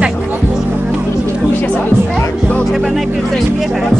Tak. Muszę sobie. Trzeba najpierw zaśpiewać.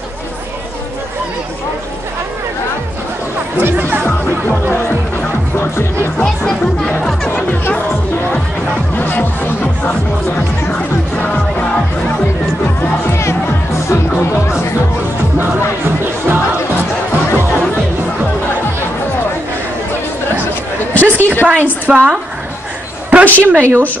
Już y,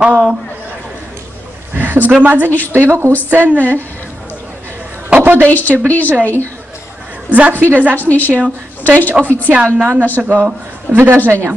o zgromadzenie się tutaj wokół sceny, o podejście bliżej. Za chwilę zacznie się część oficjalna naszego wydarzenia.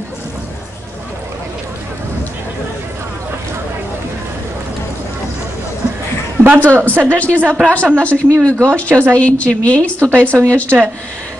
Bardzo serdecznie zapraszam naszych miłych gości o zajęcie miejsc. Tutaj są jeszcze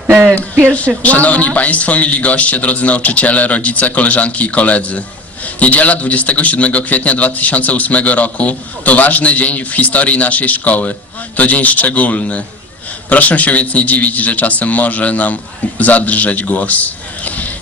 e, w pierwszych Szanowni. Państwo, mili goście, drodzy nauczyciele, rodzice, koleżanki i koledzy. Niedziela 27 kwietnia 2008 roku to ważny dzień w historii naszej szkoły. To dzień szczególny. Proszę się więc nie dziwić, że czasem może nam zadrżeć głos.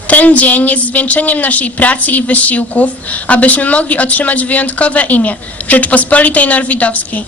Ten dzień jest zwieńczeniem naszej pracy i wysiłków, abyśmy mogli otrzymać wyjątkowe imię Rzeczpospolitej Norwidowskiej.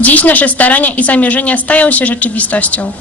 Dziś nasze starania i zamierzenia stają się rzeczywistością.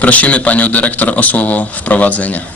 Prosimy Panią Dyrektor o słowo wprowadzenia.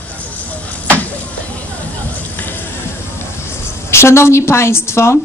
Szanowni Państwo,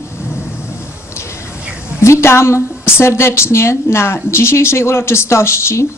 witam serdecznie na dzisiejszej uroczystości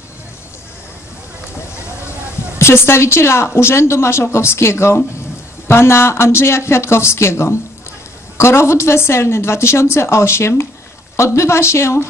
przedstawiciela Urzędu Marszałkowskiego, pana Andrzeja Kwiatkowskiego. Korowód Weselny 2008 odbywa się...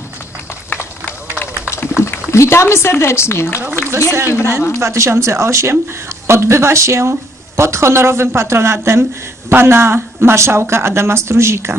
Witamy serdecznie. Korowód Weselny 2008 odbywa się pod honorowym patronatem pana marszałka Adama Struzika.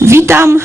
Witam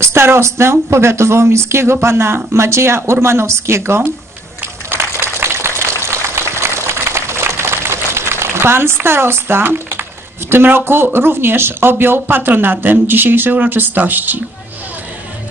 starostę powiatu wołomińskiego pana Macieja Urmanowskiego. Pan starosta w tym roku również objął patronatem dzisiejszej uroczystości.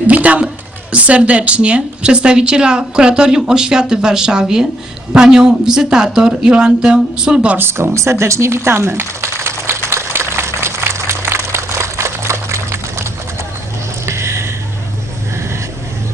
Witam serdecznie przedstawiciela Kuratorium Oświaty w Warszawie, panią wizytator Jolantę Sulborską. Serdecznie witamy.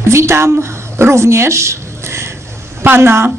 Witam również pana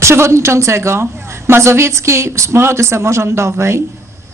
przewodniczącego Mazowieckiej Wspólnoty Samorządowej,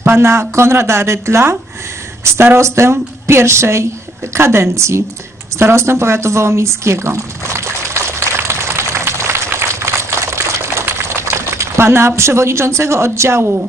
pana Konrada Rytla, starostę pierwszej kadencji, starostę powiatu wołomińskiego. Pana przewodniczącego oddziału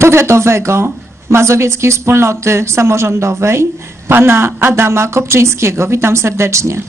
powiatowego Mazowieckiej Wspólnoty Samorządowej, pana Adama Kopczyńskiego. Witam serdecznie.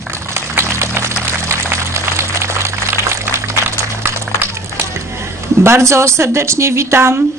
Bardzo serdecznie witam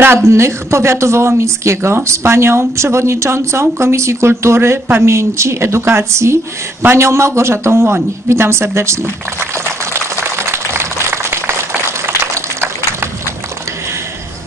radnych powiatu wołomińskiego z panią przewodniczącą Komisji Kultury, Pamięci, Edukacji, panią Małgorzatą Łoń. Witam serdecznie.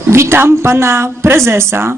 Witam pana prezesa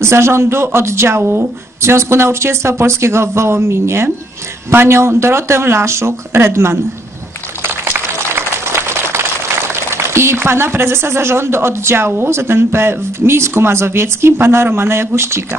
zarządu oddziału Związku Nauczycielstwa Polskiego w Wołominie, panią Dorotę Laszuk-Redman. I pana prezesa zarządu oddziału ZNP w Mińsku Mazowieckim, pana Romana Jaguścika.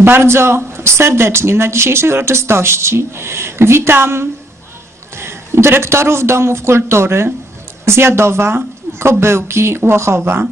Bardzo serdecznie na dzisiejszej uroczystości witam dyrektorów domów kultury z Jadowa, Kobyłki, Łochowa,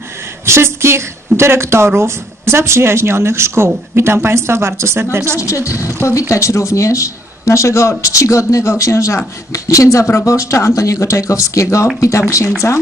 wszystkich dyrektorów zaprzyjaźnionych szkół. Witam Państwa bardzo serdecznie. Mam zaszczyt powitać również naszego czcigodnego księża, księdza proboszcza Antoniego Czajkowskiego. Witam księdza.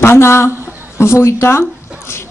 Pana wójta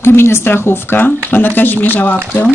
gminy Strachówka, pana Kazimierza Łapkę.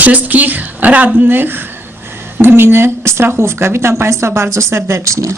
wszystkich radnych gminy Strachówka. Witam Państwa bardzo serdecznie.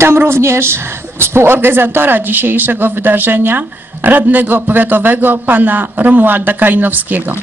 Witam również współorganizatora dzisiejszego wydarzenia, radnego powiatowego, pana Romualda Kalinowskiego.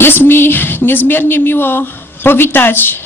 Jest mi niezmiernie miło powitać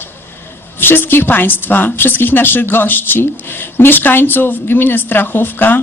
wszystkich Państwa, wszystkich naszych gości, mieszkańców gminy Strachówka,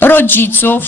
rodziców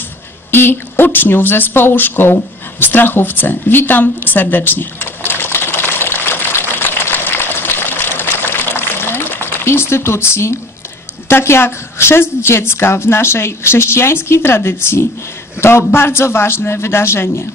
i uczniów zespołu szkół w Strachówce. Witam serdecznie. Instytucji, tak jak chrzest dziecka w naszej chrześcijańskiej tradycji, to bardzo ważne wydarzenie.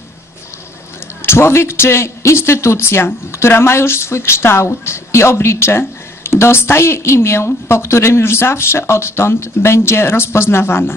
Człowiek czy instytucja, która ma już swój kształt i oblicze, dostaje imię, po którym już zawsze odtąd będzie rozpoznawana.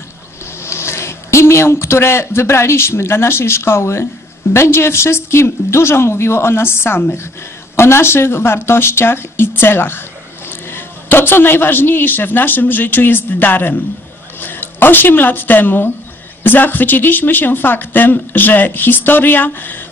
Imię, które wybraliśmy dla naszej szkoły, będzie wszystkim dużo mówiło o nas samych, o naszych wartościach i celach. To, co najważniejsze w naszym życiu, jest darem. Osiem lat temu zachwyciliśmy się faktem, że historia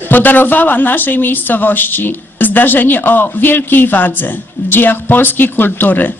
podarowała naszej miejscowości zdarzenie o wielkiej wadze w dziejach polskiej kultury.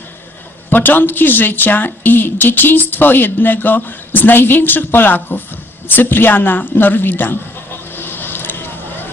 Początki życia i dzieciństwo jednego z największych Polaków, Cypriana Norwida.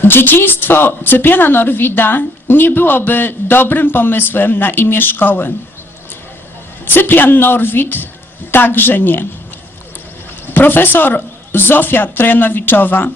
Dzieciństwo Cypriana Norwida nie byłoby dobrym pomysłem na imię szkoły. Cyprian Norwid także nie. Profesor Zofia Trojanowiczowa,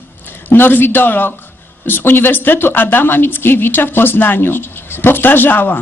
norwidolog z Uniwersytetu Adama Mickiewicza w Poznaniu, powtarzała,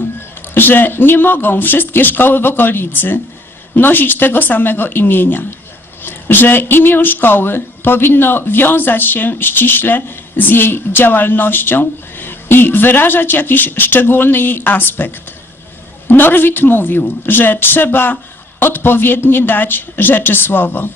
że nie mogą wszystkie szkoły w okolicy nosić tego samego imienia, że imię szkoły powinno wiązać się ściśle z jej działalnością i wyrażać jakiś szczególny jej aspekt. Norwid mówił, że trzeba odpowiednie dać rzeczy słowo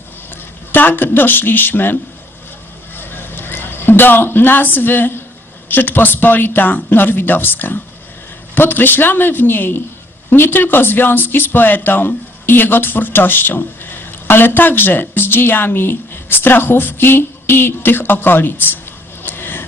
tak doszliśmy do nazwy Rzeczpospolita Norwidowska. Podkreślamy w niej nie tylko związki z poetą i jego twórczością, ale także z dziejami Strachówki i tych okolic.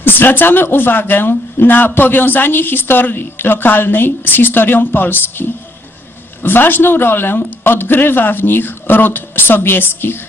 Zwracamy uwagę na powiązanie historii lokalnej z historią Polski. Ważną rolę odgrywa w nich ród Sobieskich,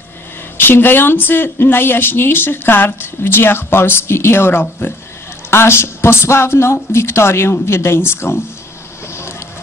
sięgający najjaśniejszych kart w dziejach Polski i Europy, aż po sławną Wiktorię Wiedeńską.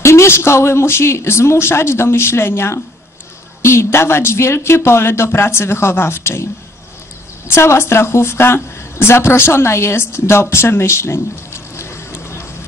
Imię szkoły musi zmuszać do myślenia i dawać wielkie pole do pracy wychowawczej. Cała Strachówka zaproszona jest do przemyśleń.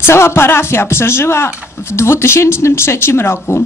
Cała parafia przeżyła w 2003 roku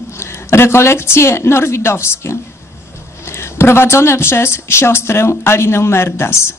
rekolekcje norwidowskie prowadzone przez siostrę Alinę Merdas.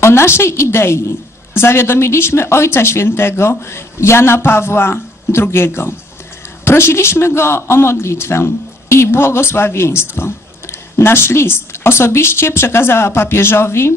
O naszej idei zawiadomiliśmy Ojca Świętego Jana Pawła II. Prosiliśmy go o modlitwę i błogosławieństwo. Nasz list osobiście przekazała papieżowi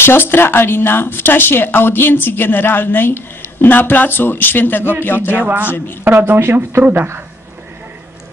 siostra Alina w czasie audiencji generalnej na placu Świętego Wielkie Piotra dzieła w Rzymie. rodzą się w trudach.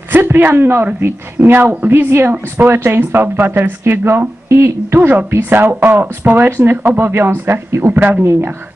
Cyprian Norwid miał wizję społeczeństwa obywatelskiego i dużo pisał o społecznych obowiązkach i uprawnieniach.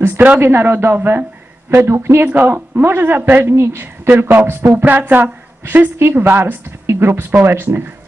Zdrowie narodowe według niego może zapewnić tylko współpraca wszystkich warstw i grup społecznych.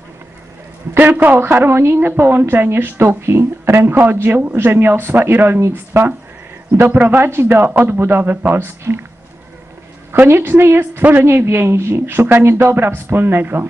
Tylko harmonijne połączenie sztuki, rękodzieł, rzemiosła i rolnictwa doprowadzi do odbudowy Polski. Konieczne jest tworzenie więzi, szukanie dobra wspólnego,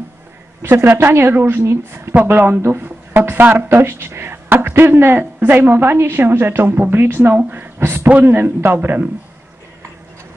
przekraczanie różnic, poglądów, otwartość, aktywne zajmowanie się rzeczą publiczną, wspólnym dobrem.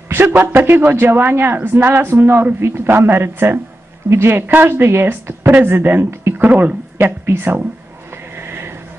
Przykład takiego działania znalazł Norwid w Ameryce, gdzie każdy jest prezydent i król, jak pisał.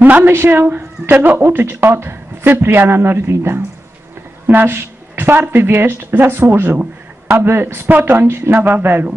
Mamy się czego uczyć od Cypriana Norwida. Nasz czwarty wieszcz zasłużył, aby spocząć na Wawelu.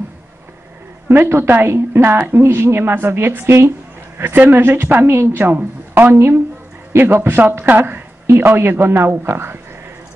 My tutaj na Nizinie Mazowieckiej chcemy żyć pamięcią o nim, jego przodkach i o jego naukach.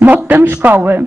Mottem szkoły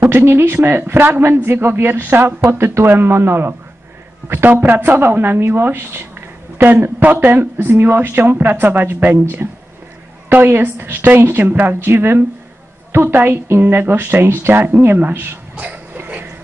uczyniliśmy fragment z jego wiersza pod tytułem Monolog. Kto pracował na miłość, ten potem z miłością pracować będzie. To jest szczęściem prawdziwym, tutaj innego szczęścia nie masz.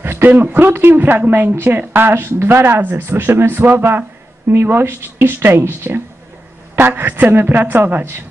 W tym krótkim fragmencie aż dwa razy słyszymy słowa miłość i szczęście. Tak chcemy pracować.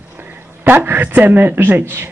Tak chcemy żyć.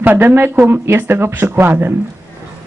Wademekum jest tego przykładem.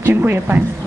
Dziękuję Państwu.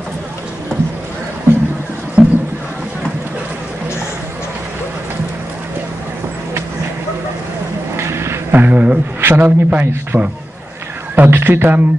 E, Szanowni Państwo, odczytam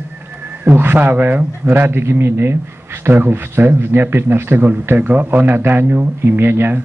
uchwałę Rady Gminy w Strachówce z dnia 15 lutego o nadaniu imienia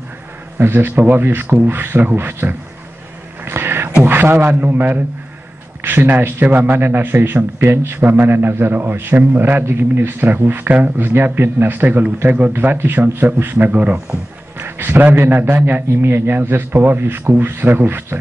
zespołowi szkół w Strachówce. Uchwała numer 13 łamane na 65 łamane na 08 Rady Gminy Strachówka z dnia 15 lutego 2008 roku w sprawie nadania imienia zespołowi szkół w Strachówce.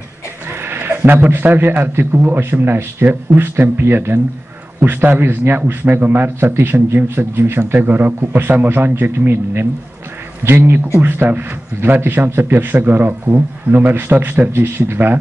Na podstawie artykułu 18 ustęp 1 ustawy z dnia 8 marca 1990 roku o samorządzie gminnym Dziennik Ustaw z 2001 roku numer 142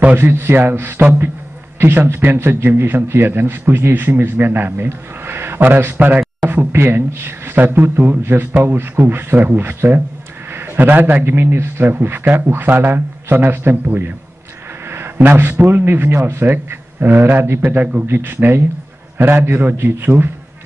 pozycja 100, 1591 z późniejszymi zmianami oraz paragrafu 5 statutu Zespołu Szkół w Strachówce Rada Gminy Strachówka uchwala co następuje. Na wspólny wniosek e, Rady Pedagogicznej, Rady Rodziców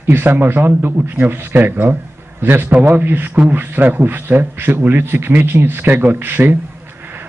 i Samorządu Uczniowskiego Zespołowi Szkół w Strachówce przy ulicy Kmiecińskiego 3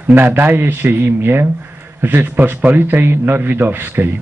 nadaje się imię Rzeczpospolitej Norwidowskiej.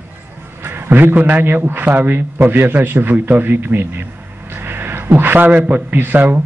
Wykonanie uchwały powierza się wójtowi gminy. Uchwałę podpisał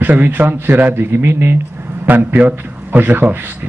przewodniczący Rady Gminy pan Piotr Orzechowski.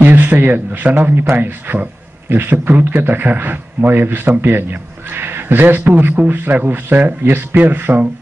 I jeszcze jedno, szanowni państwo, jeszcze krótkie takie moje wystąpienie. Zespół szkół w Strachówce jest pierwszą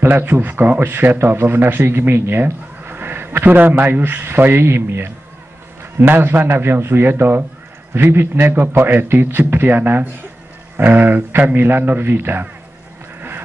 placówką oświatową w naszej gminie, która ma już swoje imię. Nazwa nawiązuje do wybitnego poety Cypriana e, Kamila Norwida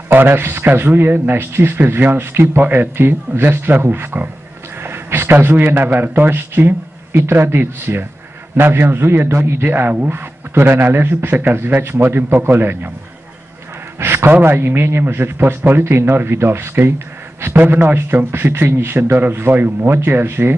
oraz wskazuje na ścisłe związki poety ze Strachówką. Wskazuje na wartości i tradycje, nawiązuje do ideałów, które należy przekazywać młodym pokoleniom. Szkoła imieniem Rzeczpospolitej Norwidowskiej z pewnością przyczyni się do rozwoju młodzieży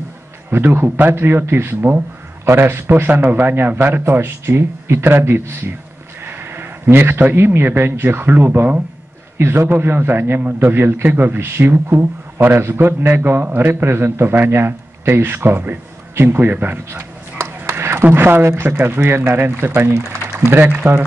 w duchu patriotyzmu oraz poszanowania wartości i tradycji. Niech to imię będzie chlubą i zobowiązaniem do wielkiego wysiłku oraz godnego reprezentowania tej szkoły. Dziękuję bardzo. Uchwałę przekazuję na ręce pani dyrektor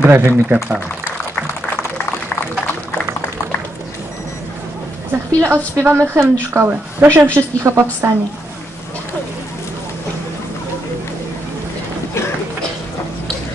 Grażyny Kapała. Za chwilę odśpiewamy hymn szkoły. Proszę wszystkich o powstanie.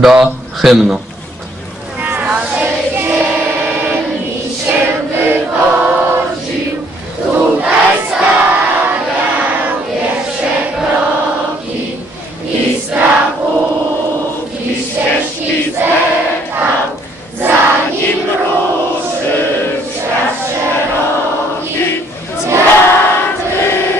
Do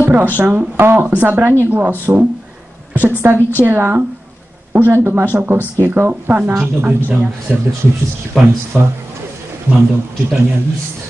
Bardzo proszę o zabranie głosu przedstawiciela Urzędu Marszałkowskiego, pana Dzień dobry, Andrzeja. witam serdecznie wszystkich Państwa. Mam do czytania list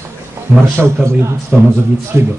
Marszałka Województwa Mazowieckiego.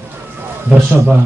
Warszawa,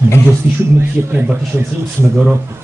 27 kwietnia 2008 roku.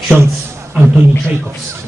Ksiądz Antoni Czajkowski,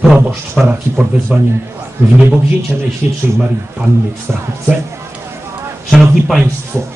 proboszcz parafii pod wezwaniem w niebowzięcia Najświętszej Marii Panny w Strachówce. Szanowni Państwo,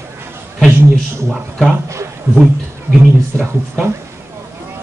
Kazimierz Łapka, wójt gminy Strachówka,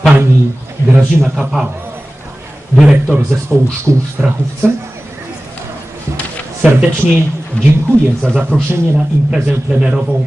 pani Grażyna Kapała, dyrektor zespołu szkół w Strachówce. Serdecznie dziękuję za zaproszenie na imprezę plenerową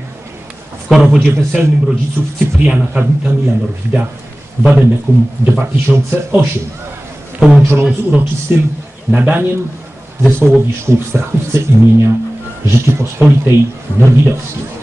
w korowodzie weselnym rodziców Cypriana Kam- Kamila Norwida Wademekum 2008, połączoną z uroczystym nadaniem zespołowi szkół w Strachówce imienia Rzeczypospolitej Norwidowskiej.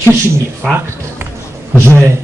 Cieszy mnie fakt, że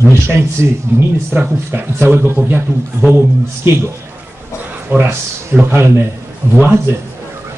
mieszkańcy gminy Strachówka i całego powiatu wołomińskiego oraz lokalne władze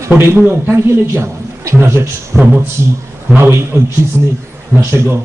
podejmują tak wiele działań na rzecz promocji małej ojczyzny naszego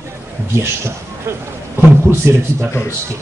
wieszcza. Konkursy recytatorskie,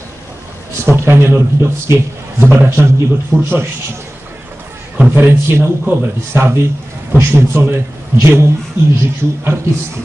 spotkania norwidowskie z badaczami jego twórczości, konferencje naukowe, wystawy poświęcone dziełom i życiu artysty,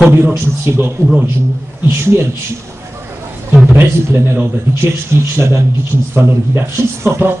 obchody rocznic jego urodzin i śmierci, imprezy plenerowe, wycieczki śladami dzieciństwa Norwida. Wszystko to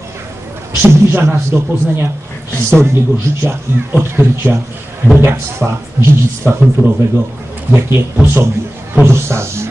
przybliża nas do poznania historii jego życia i odkrycia bogactwa dziedzictwa kulturowego, jakie po sobie pozostawił.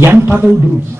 Jan Paweł II,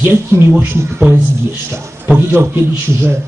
wielki miłośnik poezji wieszcza, powiedział kiedyś, że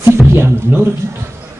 Cyprian Norwid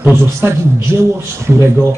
pozostawił dzieło, z którego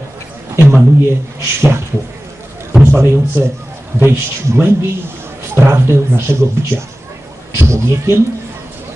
emanuje światło, pozwalające wejść głębiej w prawdę naszego bycia człowiekiem,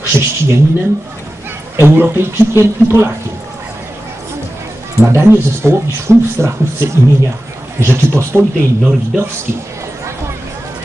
chrześcijaninem, Europejczykiem i Polakiem. Nadanie zespołowi szkół w Strachówce imienia Rzeczypospolitej Norwidowskiej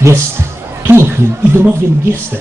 jest pięknym i wymownym gestem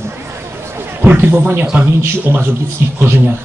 kultywowania pamięci o mazowieckich korzeniach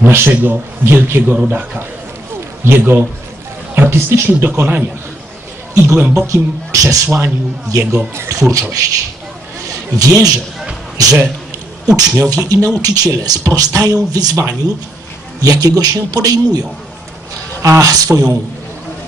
naszego wielkiego rodaka, jego artystycznych dokonaniach i głębokim przesłaniu jego twórczości. Wierzę, że uczniowie i nauczyciele sprostają wyzwaniu, jakiego się podejmują, a swoją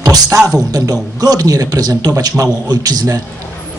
postawą będą godnie reprezentować małą ojczyznę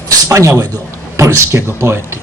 wspaniałego polskiego poety.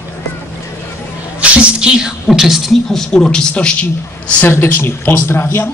Wszystkich uczestników uroczystości serdecznie pozdrawiam,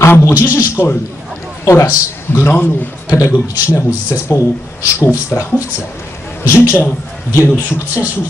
a młodzieży szkolnej oraz gronu pedagogicznemu z zespołu szkół w Strachówce życzę wielu sukcesów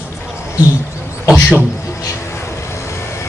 i osiągnięć.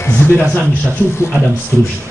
Z wyrazami szacunku Adam Stróżyk.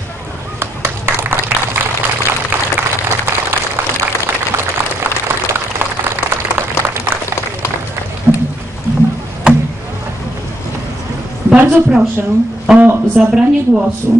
Bardzo proszę o zabranie głosu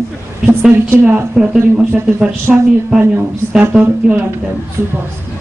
przedstawiciela Kuratorium Oświaty w Warszawie, panią wizytator Jolantę Sulbowską.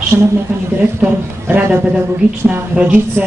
Szanowna Pani Dyrektor, Rada Pedagogiczna, rodzice,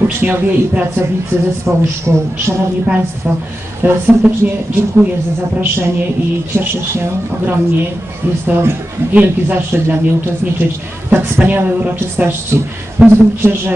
uczniowie i pracownicy zespołu szkół. Szanowni Państwo, e, serdecznie dziękuję za zaproszenie i cieszę się ogromnie. Jest to wielki zaszczyt dla mnie uczestniczyć w tak wspaniałej uroczystości. Pozwólcie, że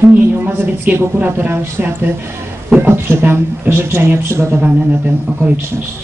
w imieniu Mazowieckiego Kuratora Oświaty odczytam życzenia przygotowane na tę okoliczność.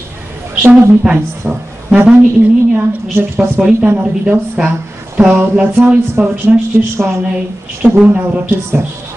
Szanowni Państwo, nadanie imienia Rzeczpospolita Norwidowska to dla całej społeczności szkolnej szczególna uroczystość.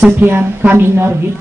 Cyprian Kamil Norwid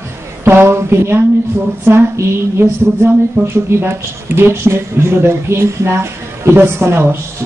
to genialny twórca i niestrudzony poszukiwacz wiecznych źródeł piękna i doskonałości.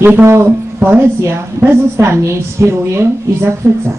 Jego poezja bezustannie inspiruje i zachwyca.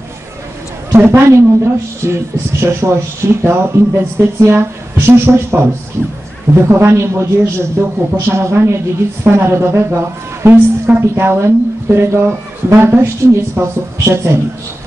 Czerpanie mądrości z przeszłości to inwestycja w przyszłość Polski. Wychowanie młodzieży w duchu poszanowania dziedzictwa narodowego jest kapitałem, którego wartości nie sposób przecenić.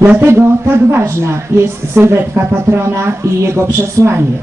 Dlatego tak ważna jest sylwetka patrona i jego przesłanie.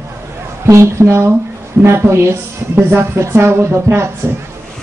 Piękno na to jest, by zachwycało do pracy.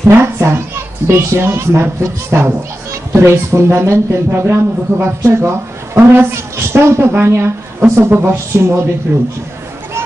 Praca by się zmartwychwstało, które jest fundamentem programu wychowawczego oraz kształtowania osobowości młodych ludzi.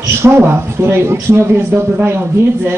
Szkoła, w której uczniowie zdobywają wiedzę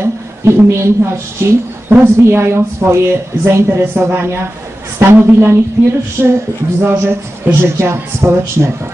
i umiejętności, rozwijają swoje zainteresowania, stanowi dla nich pierwszy wzorzec życia społecznego.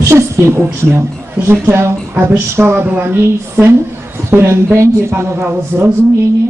Wszystkim uczniom życzę, aby szkoła była miejscem, w którym będzie panowało zrozumienie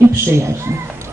i przyjaźń.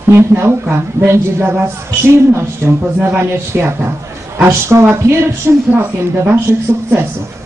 Niech nauka będzie dla Was przyjemnością poznawania świata, a szkoła pierwszym krokiem do Waszych sukcesów.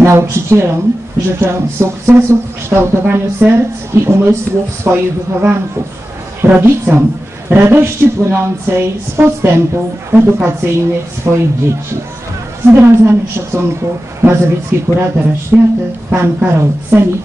Nauczycielom życzę sukcesów w kształtowaniu serc i umysłów swoich wychowanków. Rodzicom radości płynącej z postępu edukacyjnych swoich dzieci. Z wyrazami szacunku mazowiecki kurator oświaty, pan Karol Semik.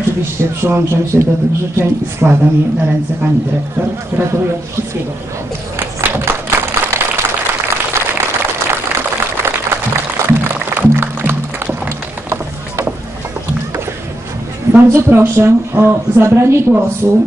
Oczywiście przyłączam się do tych życzeń i składam je na ręce pani dyrektor, gratulując wszystkiego. Bardzo proszę o zabranie głosu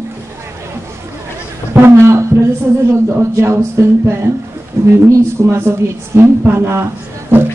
pana prezesa zarządu oddziału STNP w Mińsku Mazowieckim, pana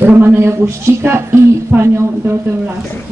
Romana Jagłuścika i panią Dorotę Laszek.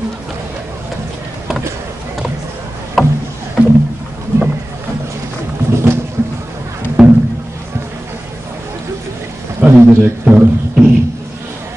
Pani dyrektor,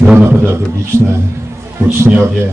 grono pedagogiczne, uczniowie,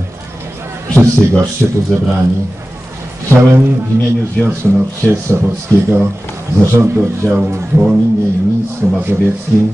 wszyscy goście tu zebrani. Chciałem w imieniu Związku Nauczycielstwa Polskiego, Zarządu Oddziału w Wołominie i Mińsku Mazowieckim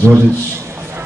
złożyć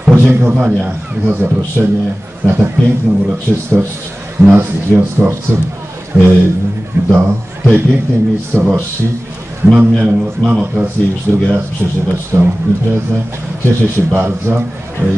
podziękowania za zaproszenie na tak piękną uroczystość nas, związkowców, y, do tej pięknej miejscowości. Mam, miałem, mam okazję już drugi raz przeżywać tą imprezę. Cieszę się bardzo.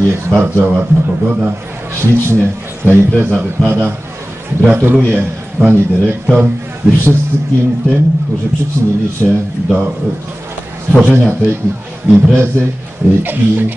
Jest bardzo ładna pogoda. Ślicznie ta impreza wypada. Gratuluję Pani Dyrektor i wszystkim tym, którzy przyczynili się do y, stworzenia tej imprezy y, i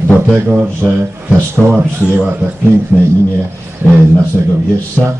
do tego, że ta szkoła przyjęła tak piękne imię y, naszego wieszcza.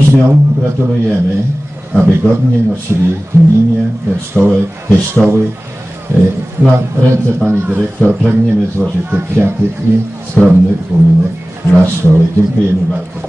Uczniom gratulujemy, aby godnie nosili imię tej szkoły, tej szkoły. Na ręce Pani Dyrektor pragniemy złożyć te kwiaty i skromny upominek dla szkoły. Dziękujemy bardzo.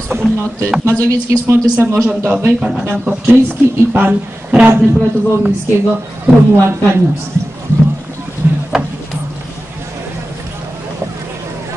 Wspólnoty, Mazowieckiej Wspólnoty Samorządowej, pan Adam Kopczyński i pan radny powiatu wołomińskiego Romuald Kalinowski.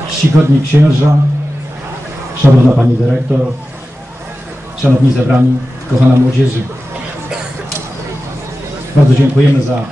Czcigodni księża, szanowna pani dyrektor, szanowni zebrani, kochana młodzieży. Bardzo dziękujemy za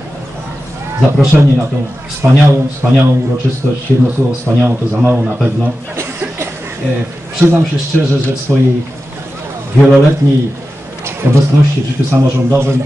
zaproszenie na tą wspaniałą, wspaniałą uroczystość. Jedno słowo wspaniałą to za mało na pewno. E, przyznam się szczerze, że w swojej wieloletniej obecności w życiu samorządowym e,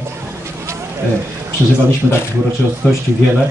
przeżywaliśmy takich uroczystości wiele,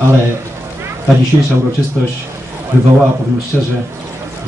ale ta dzisiejsza uroczystość wywołała, powiem szczerze,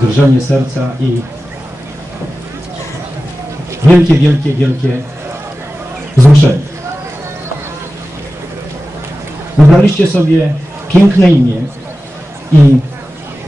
drżenie serca i wielkie, wielkie, wielkie wzruszenie. Wybraliście sobie piękne imię i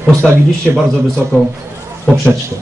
postawiliście bardzo wysoką poprzeczkę.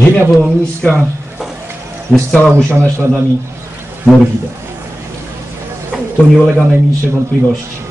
Ziemia wołomińska jest cała usiana śladami Norwida. To nie ulega najmniejszej wątpliwości.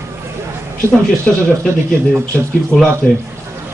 Przyznam się szczerze, że wtedy, kiedy przed kilku laty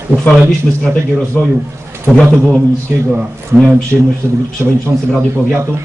uchwalaliśmy strategię rozwoju powiatu wołomińskiego, a miałem przyjemność wtedy być przewodniczącym Rady Powiatu,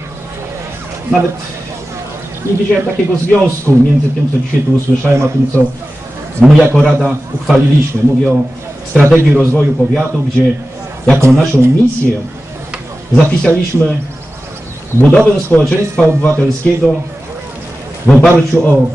nawet nie widziałem takiego związku między tym, co dzisiaj tu usłyszałem, a tym, co my jako Rada uchwaliliśmy. Mówię o strategii rozwoju powiatu, gdzie jako naszą misję zapisaliśmy budowę społeczeństwa obywatelskiego w oparciu o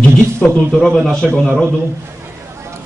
dziedzictwo kulturowe naszego narodu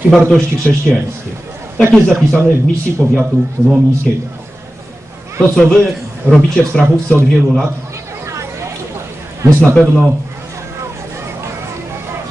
i wartości chrześcijańskie. Tak jest zapisane w misji powiatu wołomińskiego. To, co wy robicie w Strachówce od wielu lat, jest na pewno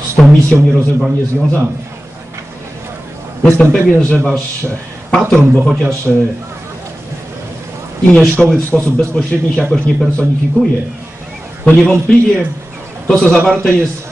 z tą misją nierozerwalnie związane. Jestem pewien, że wasz patron, bo chociaż e, imię szkoły w sposób bezpośredni się jakoś nie personifikuje, to niewątpliwie to, co zawarte jest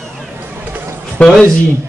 poezji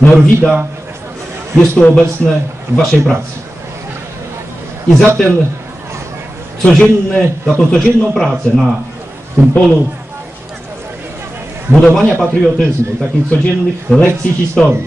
Norwida, jest tu obecne w Waszej pracy. I za ten codzienny, za tą codzienną pracę na tym polu budowania patriotyzmu, takich codziennych lekcji historii,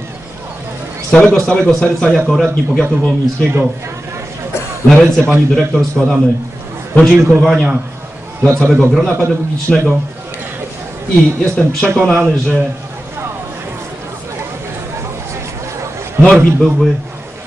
z całego, z całego serca jako radni powiatu wołomińskiego na ręce pani dyrektor składamy podziękowania dla całego grona pedagogicznego i jestem przekonany, że Norwid byłby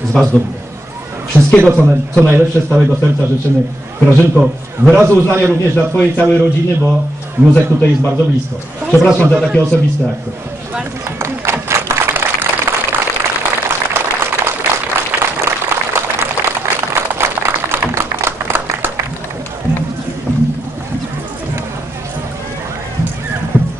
z Was dumny. Wszystkiego, co, na, co najlepsze z całego serca życzymy. Grażynko, wyrazu uznania również dla Twojej całej rodziny, bo Józek tutaj jest bardzo blisko. Przepraszam za takie osobiste akty.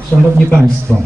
Szanowni Państwo,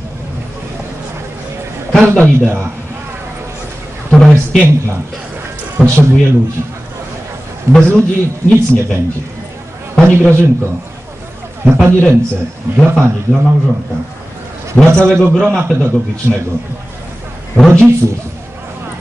każda idea, która jest piękna, potrzebuje ludzi. Bez ludzi nic nie będzie. Pani Grażynko, na Pani ręce, dla Pani, dla małżonka, dla całego grona pedagogicznego, rodziców,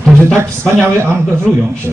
którzy tak wspaniale angażują się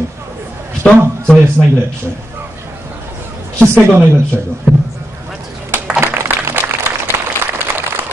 w to, co jest najlepsze. Wszystkiego najlepszego.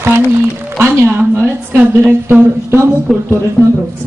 Pani Ania Małecka, dyrektor Domu Kultury w Dąbrówce,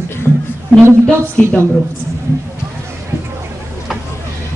Norwidowskiej Dąbrówce.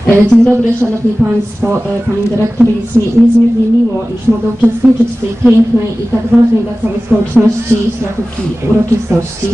E, Dzień dobry, Szanowni Państwo, E, Pani Dyrektor, jest mi niezmiernie miło, iż mogę uczestniczyć w tej pięknej i tak ważnej dla całej społeczności Strachówki uroczystości.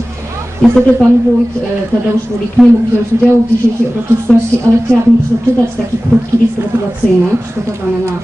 Niestety Pan Wójt e, Tadeusz Wulik nie mógł wziąć udziału w dzisiejszej uroczystości, ale chciałabym przeczytać taki krótki list gratulacyjny przygotowany na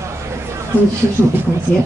tę dzisiejszą okazję.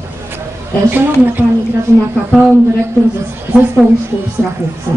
E, Szanowna Pani Grażyna Kapaon, dyrektor zes- Zespołu Szkół w Strachówce.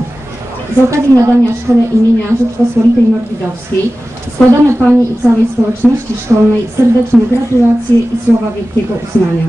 Z okazji nadania szkole imienia Rzeczpospolitej Norwidowskiej składamy Pani i całej społeczności szkolnej serdeczne gratulacje i słowa wielkiego uznania.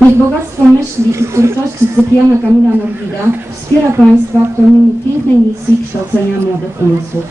Niech bogactwo myśli i twórczości Cypriana Kamila Norwida wspiera Państwa w pełnieniu pięknej misji kształcenia młodych umysłów.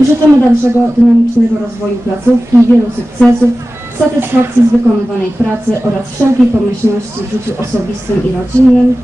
Życzymy dalszego dynamicznego rozwoju placówki, wielu sukcesów, satysfakcji z wykonywanej pracy oraz wszelkiej pomyślności w życiu osobistym i rodzinnym.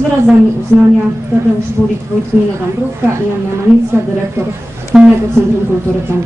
Z wyrazami uznania Tadeusz Bulik, wójt gminy Dąbrówka i Anna Manicka, dyrektor Gminnego Centrum Kultury sprawie.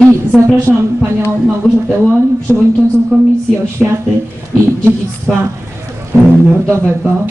I zapraszam Panią Małgorzatę Łoń, Przewodniczącą Komisji Oświaty i Dziedzictwa e, Narodowego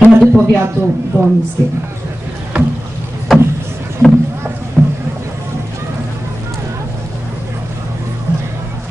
Rady Powiatu Wołomińskiego.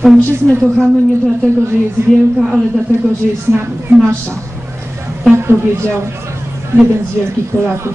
Ojczyznę kochamy nie dlatego, że jest wielka, ale dlatego, że jest na, nasza. Tak powiedział jeden z wielkich Polaków.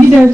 Widać,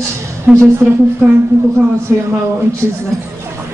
że Strachówka ukochała swoją małą ojczyznę.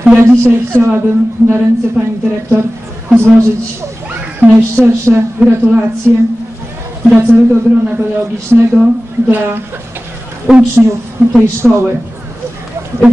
Ja dzisiaj chciałabym na ręce pani dyrektor złożyć najszczersze gratulacje dla całego grona pedagogicznego, dla uczniów tej szkoły.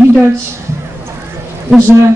Widać, że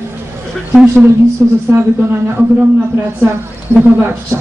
w tym środowisku została wykonana ogromna praca wychowawcza.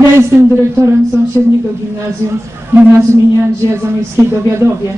Ja jestem dyrektorem sąsiedniego gimnazjum, gimnazjum im. Andrzeja Zamojskiego w Jadowie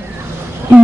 i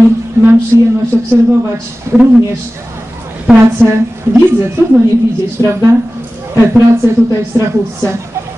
mam przyjemność obserwować również pracę, widzę, trudno nie widzieć, prawda? E, Pracę tutaj w Strachówce.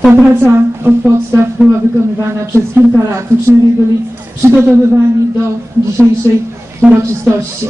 Ta praca od podstaw była wykonywana przez kilka lat. Uczniowie byli przygotowywani do dzisiejszej uroczystości.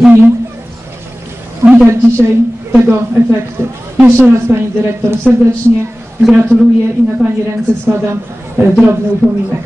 I widać dzisiaj tego efekty. Jeszcze raz Pani Dyrektor serdecznie gratuluję i na Pani ręce składam e, drobny upominek.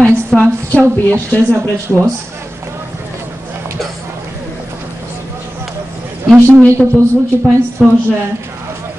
Państwa chciałby jeszcze zabrać głos? Jeśli nie, to pozwólcie Państwo, że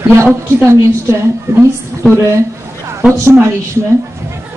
ja odczytam jeszcze list, który otrzymaliśmy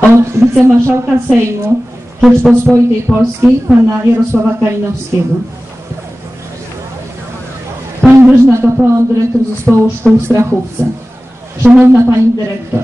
od wicemarszałka Sejmu Rzeczpospolitej Polskiej, pana Jarosława Kalinowskiego. Pani Grażyna Kapłan, dyrektor zespołu szkół w Strachówce. Szanowna Pani Dyrektor,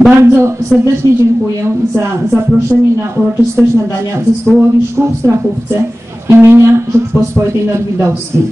bardzo serdecznie dziękuję za zaproszenie na uroczystość nadania zespołowi szkół w Strachówce imienia Rzeczpospolitej Norwidowskiej.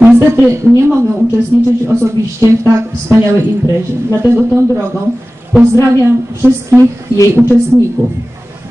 Niestety nie mogę uczestniczyć osobiście w tak wspaniałej imprezie, dlatego tą drogą pozdrawiam wszystkich jej uczestników.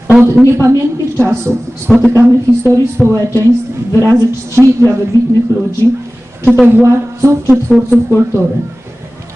Od niepamiętnych czasów spotykamy w historii społeczeństw wyrazy czci dla wybitnych ludzi, czy to władców, czy twórców kultury.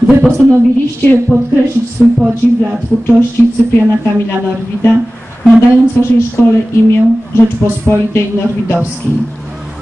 Wy postanowiliście podkreślić swój podziw dla twórczości Cypriana Kamila Norwida, nadając Waszej szkole imię Rzeczpospolitej Norwidowskiej.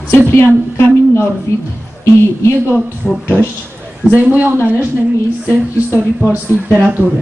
Cyprian Kamil Norwid i jego twórczość zajmują należne miejsce w historii polskiej literatury.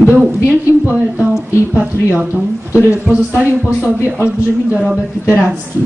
Był wielkim poetą i patriotą, który pozostawił po sobie olbrzymi dorobek literacki.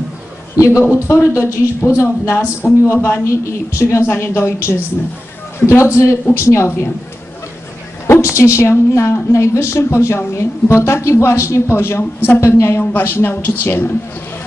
Jego utwory do dziś budzą w nas umiłowanie i przywiązanie do ojczyzny. Drodzy uczniowie, uczcie się na najwyższym poziomie, bo taki właśnie poziom zapewniają wasi nauczyciele.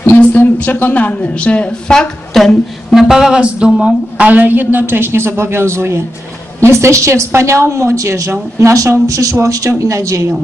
Jestem przekonany, że fakt ten napawa was dumą, ale jednocześnie zobowiązuje. Jesteście wspaniałą młodzieżą, naszą przyszłością i nadzieją.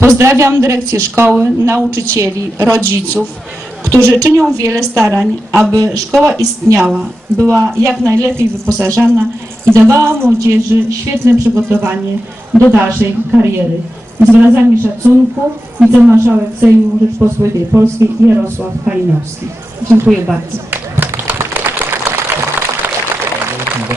Pozdrawiam dyrekcję szkoły, nauczycieli, rodziców, którzy czynią wiele starań, aby szkoła istniała, była jak najlepiej wyposażana i dawała młodzieży świetne przygotowanie do dalszej kariery. Z wyrazami szacunku wicemarszałek Sejmu Rzeczpospolitej Polskiej Jarosław Kalinowski. Dziękuję bardzo.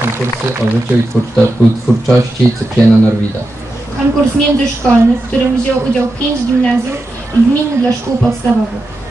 konkursy o życiu i twórczo- twórczości Cypriana Norwida. Konkurs międzyszkolny, w którym wzięło udział pięć gimnazjów i gminy dla szkół podstawowych.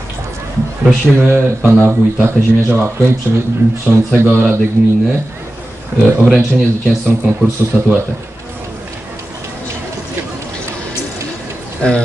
Prosimy pana wójta Kazimierza Łapkę i przewodniczącego Rady Gminy y, o wręczenie zwycięzcom konkursu statuetek. E,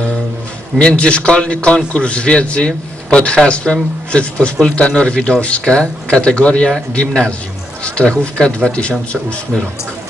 Międzyszkolny konkurs wiedzy pod hasłem Rzeczpospolita Norwidowska, kategoria gimnazjum, Strachówka 2008 rok.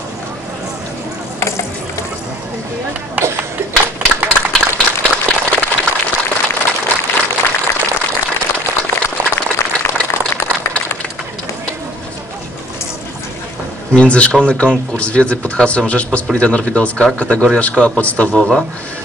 Międzyszkolny konkurs wiedzy pod hasłem Rzeczpospolita Norwidowska, kategoria szkoła podstawowa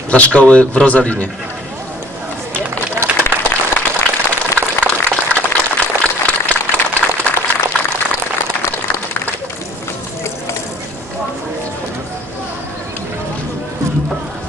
dla szkoły w Rozalinie.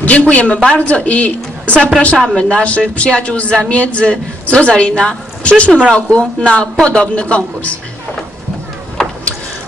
Dziękujemy bardzo i zapraszamy naszych przyjaciół z Zamiedzy, z Rozalina w przyszłym roku na podobny konkurs.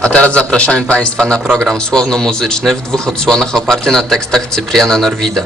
A teraz zapraszamy Państwa na program słowno-muzyczny w dwóch odsłonach oparty na tekstach Cypriana Norwida.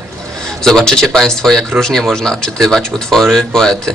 Zobaczycie Państwo, jak różnie można odczytywać utwory poety.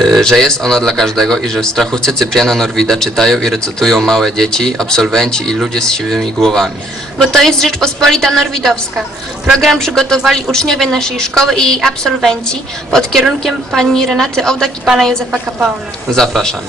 Y, Że jest ona dla każdego i że w strachówce Cypriana Norwida czytają i recytują małe dzieci, absolwenci i ludzie z siwymi głowami. Bo to jest Rzeczpospolita Norwidowska. Program przygotowali uczniowie naszej szkoły i jej absolwenci pod kierunkiem pani Renaty Ołdak i pana Józefa Kapauna. Zapraszamy.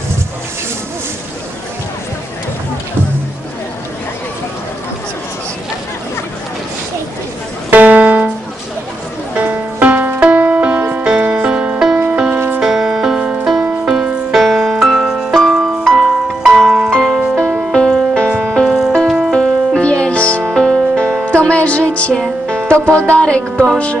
To podarek Boży.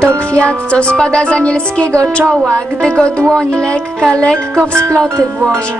To kwiat, co spada z anielskiego czoła, gdy go dłoń lekka, lekko w sploty włoży.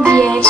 Wieś,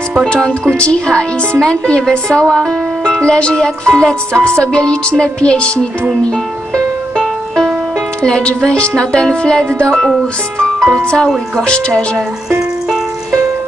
z początku cicha i smętnie wesoła, leży jak flet, co w sobie liczne pieśni tłumi. Lecz weź no ten flet do ust, pocałuj go szczerze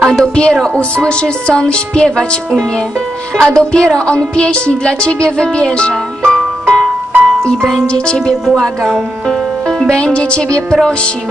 a dopiero usłyszysz, co on śpiewać umie, a dopiero on pieśni dla ciebie wybierze i będzie ciebie błagał, będzie ciebie prosił,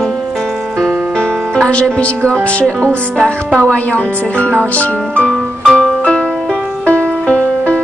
ażebyś go przy ustach pałających nosił.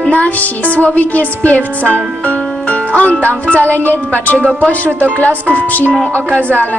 Na wsi Słowik jest piewcą, on tam wcale nie dba, czy go pośród oklasków przyjmą okazale.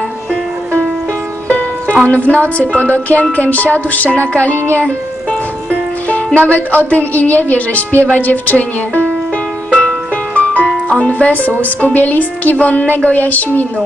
On w nocy pod okienkiem siadłszy na kalinie, nawet o tym i nie wie, że śpiewa dziewczynie. On wesół skubie listki wonnego jaśminu.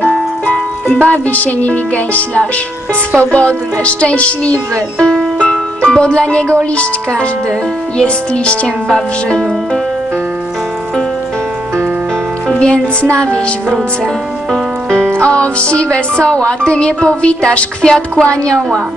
Bawi się nimi gęślarz, swobodny, szczęśliwy, bo dla niego liść każdy jest liściem wawrzynu. Więc na wieś wrócę. O wsi wesoła, ty mnie powitasz, kwiatku anioła.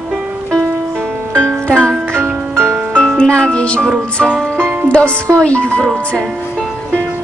Na wieś wrócę, do swoich wrócę.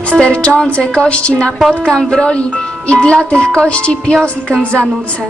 Sterczące kości napotkam w roli i dla tych kości piosnkę zanucę.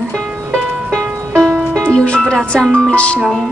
Już wracam myślą.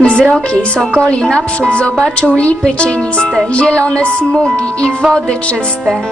Wzrok jej sokoli naprzód zobaczył lipy cieniste, zielone smugi i wody czyste.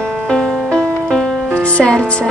Serce,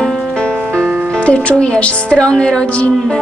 ty czujesz strony rodzinne,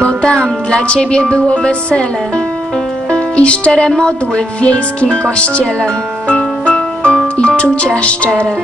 bo tam dla ciebie było wesele i szczere modły w wiejskim kościele i czucia szczere,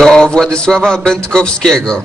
Do Władysława Będkowskiego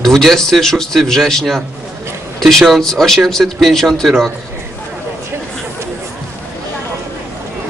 26 września 1850 rok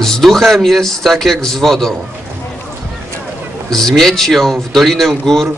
Z duchem jest tak jak z wodą. Zmieć ją w dolinę gór,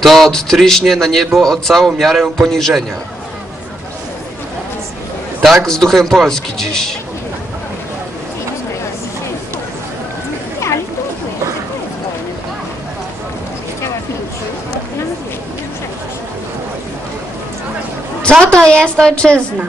to odtryśnie na niebo o całą miarę poniżenia. Tak z duchem Polski dziś. Co to jest ojczyzna?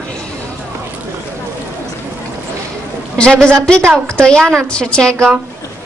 Żeby zapytał kto Jana III,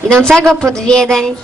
idącego pod Wiedeń,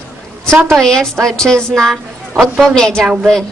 co to jest ojczyzna, odpowiedziałby.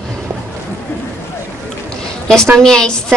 Jest to miejsce,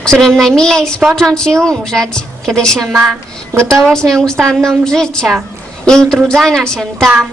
w którym najmilej spocząć i umrzeć, kiedy się ma gotowość nieustanną życia i utrudzania się tam,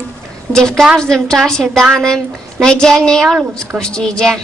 gdzie w każdym czasie danym najdzielniej o ludzkość idzie.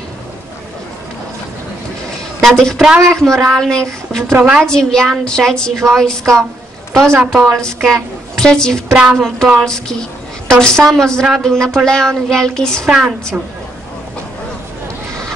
Na tych prawach moralnych wyprowadził Jan III wojsko poza Polskę przeciw prawom Polski. Tożsamo zrobił Napoleon Wielki z Francją.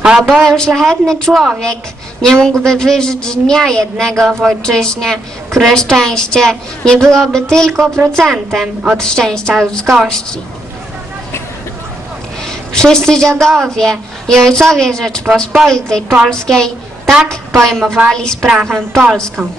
Albowiem szlachetny człowiek nie mógłby wyżyć dnia jednego w ojczyźnie, które szczęście nie byłoby tylko procentem od szczęścia ludzkości. Wszyscy dziadowie i ojcowie Rzeczpospolitej Polskiej tak pojmowali sprawę polską.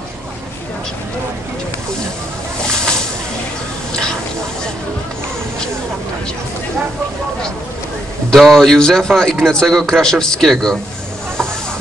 Do Józefa Ignacego Kraszewskiego.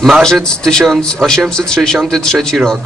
Marzec 1863 rok.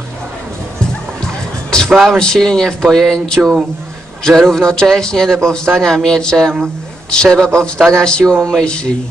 Trwam silnie w pojęciu, że równocześnie do powstania mieczem trzeba powstania siłą myśli.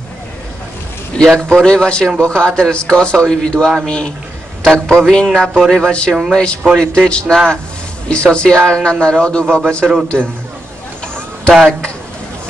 Jak porywa się bohater z kosą i widłami, tak powinna porywać się myśl polityczna i socjalna narodu wobec rutyn. Tak,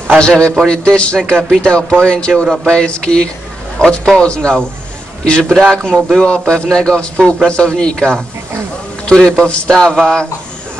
ażeby polityczny kapitał pojęć europejskich odpoznał, iż brak mu było pewnego współpracownika, który powstawa,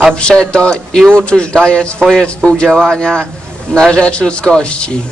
a przeto i uczuć daje swoje współdziałania na rzecz ludzkości.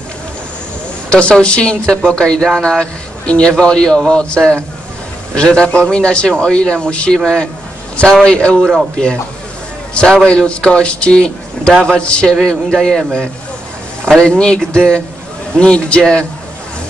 To są sińce po kajdanach i niewoli owoce, że zapomina się o ile musimy całej Europie, całej ludzkości dawać siebie i dajemy, ale nigdy, nigdzie,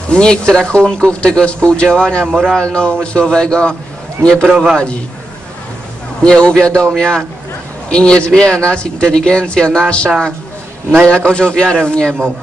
nikt rachunków tego współdziałania moralno-umysłowego nie prowadzi, nie uwiadomia i nie zbiera nas inteligencja nasza na jakąś ofiarę niemą,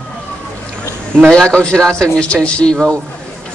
na jakąś rasę nieszczęśliwą,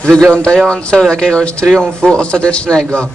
wyglądającą jakiegoś triumfu ostatecznego,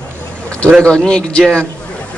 którego nigdzie,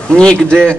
nigdy,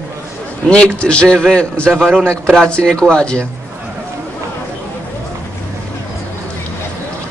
nikt żywy za warunek pracy nie kładzie.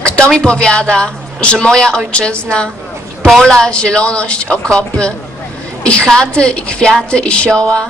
Kto mi powiada, że moja ojczyzna, pola, zieloność, okopy, i chaty, i kwiaty, i sioła,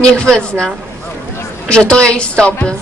niech wyzna, że to jej stopy.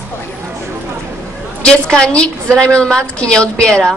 Dziecka nikt z ramion matki nie odbiera,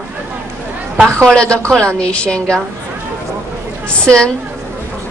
pachole do kolan jej sięga. Syn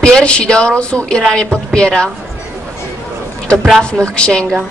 piersi dorósł i ramię podpiera, to praw mych księga.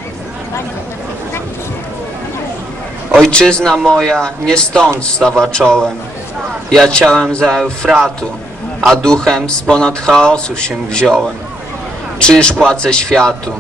Ojczyzna moja nie stąd stawa czołem. Ja ciałem za Eufratu, a duchem z ponad chaosu się wziąłem. Czynsz płacę światu.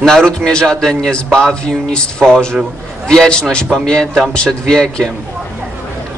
Naród mnie żaden nie zbawił, ni stworzył. Wieczność pamiętam przed wiekiem.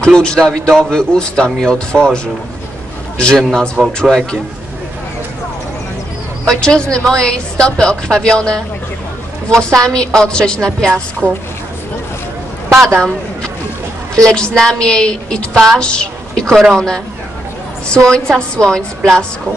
Klucz Dawidowy usta mi otworzył. Rzym nazwał człowiekiem. Ojczyzny mojej stopy okrwawione, włosami otrzeć na piasku. Padam, lecz znam jej i twarz, i koronę, słońca słońc blasku.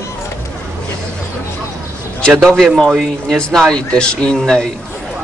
Dziadowie moi nie znali też innej.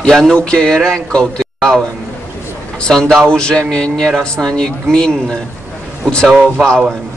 Ja nóg jej ręką tykałem. Sandału rzemień nieraz na nich gminny ucałowałem.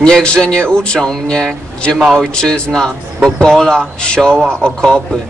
Niechże nie uczą mnie, gdzie ma ojczyzna, bo pola, sioła, okopy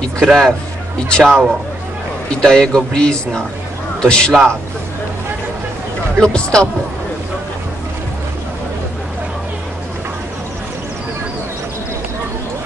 i krew, i ciało, i ta jego blizna, to ślad. lub stopy.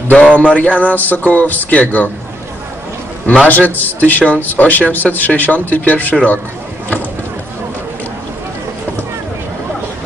Do Mariana Sokołowskiego. Marzec 1861 rok.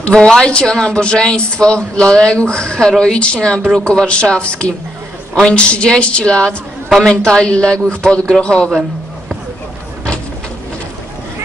Wołajcie o nabożeństwo dla ległych heroicznie na bruku warszawskim. Oni 30 lat pamiętali ległych pod Grochowem,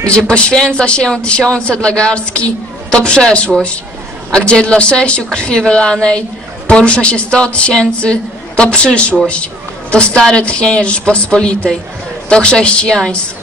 gdzie poświęca się tysiące dla garstki, to przeszłość, a gdzie dla sześciu krwi wylanej porusza się 100 tysięcy, to przyszłość, to stare tchnienie Rzeczpospolitej, to chrześcijaństwo.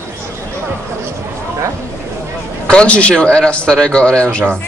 Kończy się era starego oręża.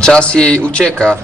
Czas jej ucieka.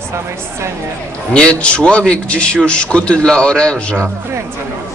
Nie człowiek dziś już kuty dla oręża.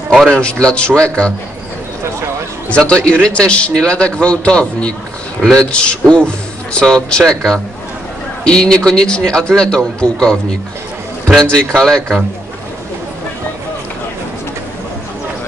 Oręż dla człowieka. Za to i rycerz nie lada gwałtownik, lecz ów, co czeka. I niekoniecznie atletą pułkownik, prędzej kaleka.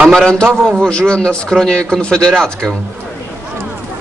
Amarantową włożyłem na skronie konfederatkę,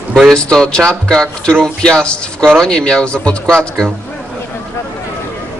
bo jest to czapka, którą Piast w koronie miał za podkładkę.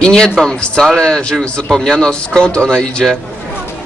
I nie dbam wcale, że już zapomniano skąd ona idzie,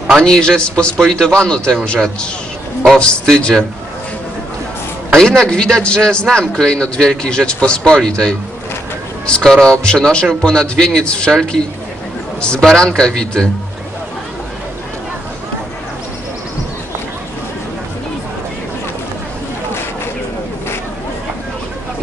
ani że spospolitowano tę rzecz. O wstydzie. A jednak widać, że znam klejnot Wielkiej Rzeczpospolitej, skoro przenoszę ponad wieniec wszelki z baranka wity.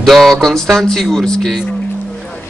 Do Konstancji Górskiej.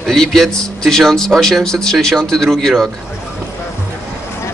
Lipiec 1862 rok.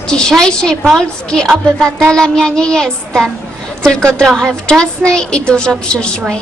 Dzisiejszej Polski obywatelem ja nie jestem, tylko trochę wczesnej i dużo przyszłej.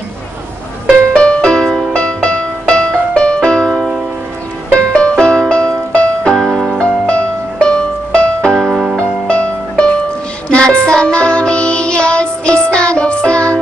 Nad Stanami jest i Stanów stan,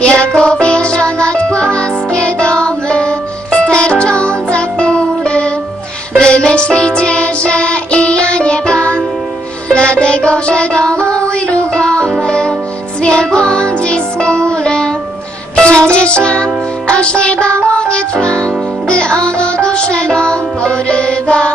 jako myślicie, że i ja nie pan, dlatego że dom mój ruchomy z wielbłądziej skóry. Przecież ja aż nieba nie trwam, gdy ono duszę mą porywa,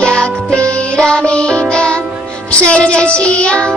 jak piramidę. Przecież i ja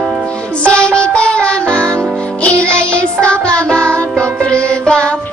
z ziemi tyle mam, ile jej stopa ma pokrywa.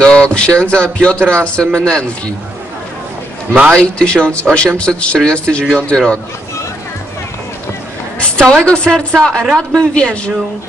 Do księdza Piotra Semenenki. Maj 1849 rok. Z całego serca rad bym wierzył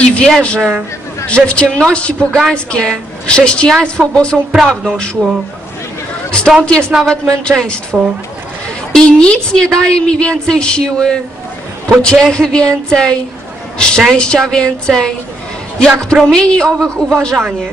i wierzę, że w ciemności pogańskie chrześcijaństwo bosą prawdą szło. Stąd jest nawet męczeństwo. I nic nie daje mi więcej siły, pociechy więcej, szczęścia więcej, jak promieni owych uważanie,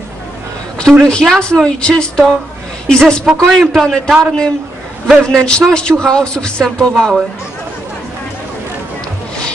których jasno i czysto i ze spokojem planetarnym we wnętrznościu chaosu wstępowały.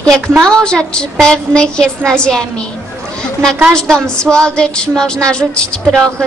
Jak mało rzeczy pewnych jest na ziemi. Na każdą słodycz można rzucić prochy,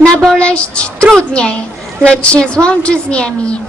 na boleść trudniej, lecz nie złączy z niemi.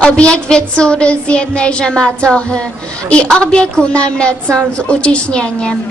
Obie dwie córy z jednejże macochy i obie ku nam lecą z uciśnieniem.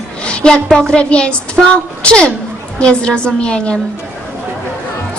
Jak pokrewieństwo, czym? Niezrozumieniem.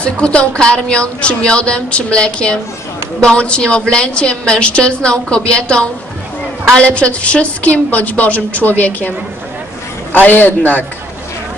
Cykutą karmią, czy miodem, czy mlekiem, bądź niemowlęciem, mężczyzną, kobietą, ale przed wszystkim bądź Bożym człowiekiem. A jednak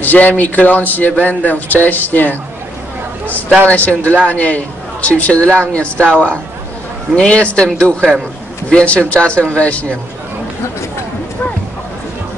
ziemi kląć nie będę wcześnie. Stanę się dla niej, czym się dla mnie stała. Nie jestem duchem, większym czasem we śnie.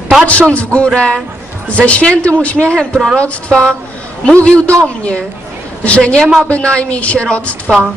Patrząc w górę, ze świętym uśmiechem proroctwa, mówił do mnie, że nie ma bynajmniej sieroctwa.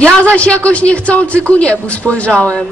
Ja zaś jakoś niechcący ku niebu spojrzałem,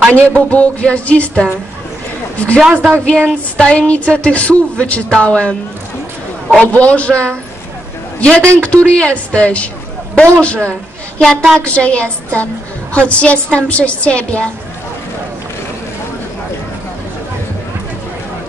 a niebo było gwiaździste. W gwiazdach więc tajemnice tych słów wyczytałem. O Boże, jeden, który jesteś, Boże, Ja także jestem, choć jestem przez Ciebie.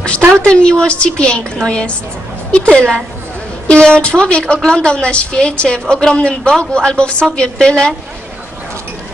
Kształtem miłości piękno jest. I tyle. Ile człowiek oglądał na świecie, w ogromnym Bogu albo w sobie byle,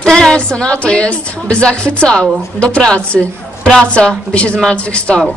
Teraz co na to jest, by zachwycało, do pracy. Praca, by się zmartwychwstało.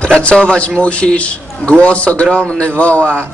Pracować musisz, głos ogromny woła.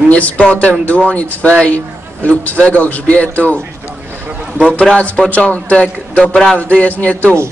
Nie z potem dłoni Twej lub Twego grzbietu, bo prac początek do prawdy jest nie tu.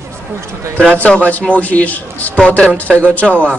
Pracować musisz z potem twego czoła,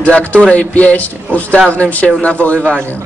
dla której pieśń ustawnym się nawoływania.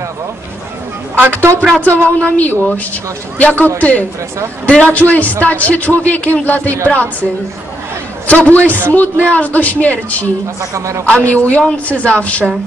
A kto pracował na miłość, jako ty, gdy raczyłeś stać się człowiekiem dla tej pracy? Co byłeś smutny aż do śmierci, a miłujący zawsze.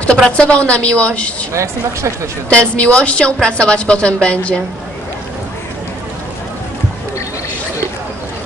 Kto pracował na miłość, ten z miłością pracować potem będzie.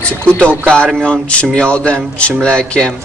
Cykutą karmią, czy miodem, czy mlekiem,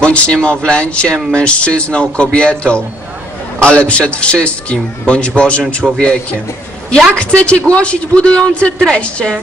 bądź niemowlęciem, mężczyzną, kobietą, ale przed wszystkim bądź Bożym człowiekiem. Jak chcecie głosić budujące treście,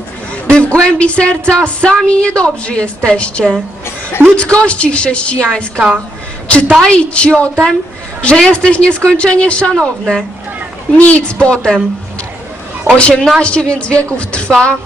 gdy w głębi serca sami niedobrzy jesteście? Ludzkości chrześcijańska, czy taić ci o tem, że jesteś nieskończenie szanowne? Nic potem. Osiemnaście więc wieków trwa,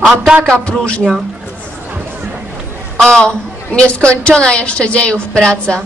a taka próżnia. O, nieskończona jeszcze dziejów praca,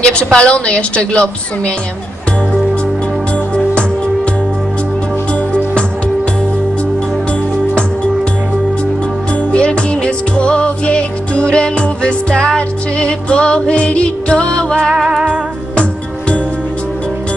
nieprzepalony jeszcze glob sumieniem. Wielkim jest człowiek, któremu wystarczy pochylić czoła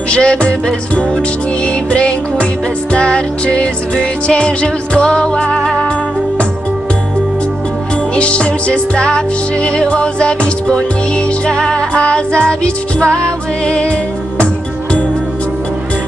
Żeby bez włóczni w ręku i bez tarczy zwyciężył zgoła Niższym się stawszy, on zawiść poniża, a zawiść w czwały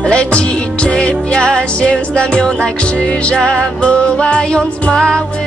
Leci i czepia się znamiona krzyża, wołając mały.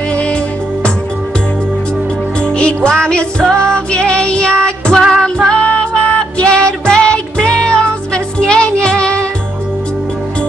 I kłamie sobie jak kłamała pierwej, gdy on z westchnieniem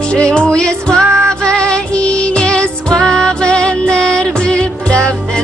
Przyjmuje sławę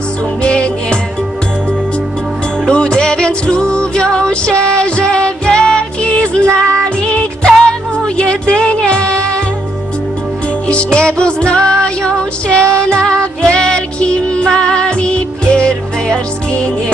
sumienie Ludzie więc lubią się, że wielki znali k temu jedynie Iż nie poznają się na wielkim mali pierwej aż zginie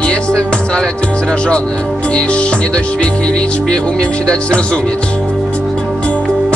Nie jestem wcale tym zrażony, iż nie dość wielkiej liczbie umiem się dać zrozumieć.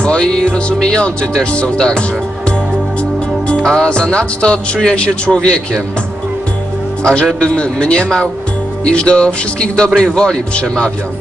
Bo i rozumiejący też są także. A zanadto czuję się człowiekiem. A żebym mniemał, iż do wszystkich dobrej woli przemawiam.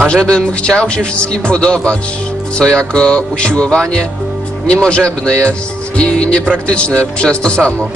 A żebym chciał się wszystkim podobać, co jako usiłowanie niemożebne jest i niepraktyczne przez to samo.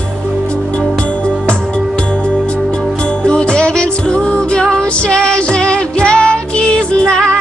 Ludzie więc lubią się, że wielki znali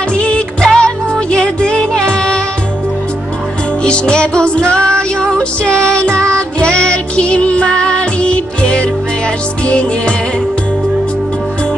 Iż nie poznają się na wielkim mali pierwej aż zginie.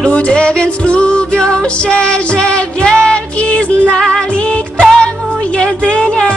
Ludzie więc lubią się, że wielki znali k temu jedynie.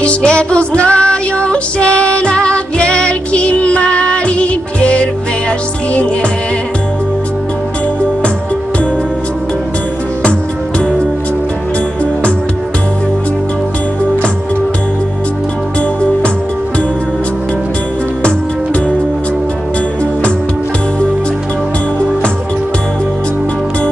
Iż nie poznają się na wielkim mali pierwej aż zginie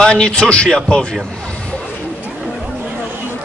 Pani, cóż ja powiem?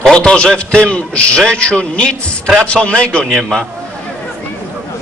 Oto, że w tym życiu nic straconego nie ma.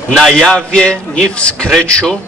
Na jawie, ni w skryciu.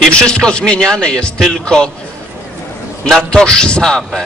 I wszystko zmieniane jest tylko na tożsame.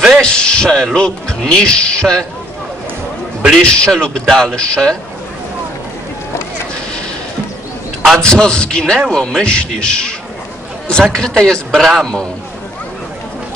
Wyższe lub niższe, bliższe lub dalsze. A co zginęło, myślisz, zakryte jest bramą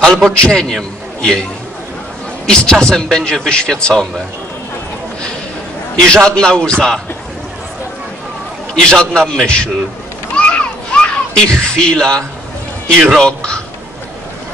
albo cieniem jej i z czasem będzie wyświecone. I żadna łza, i żadna myśl, i chwila, i rok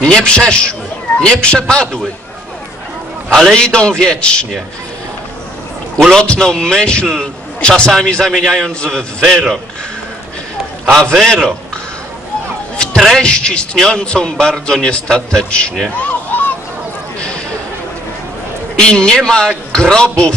nie przeszły, nie przepadły, ale idą wiecznie. Ulotną myśl czasami zamieniając w wyrok, a wyrok treść istniejącą bardzo niestatecznie. I nie ma grobów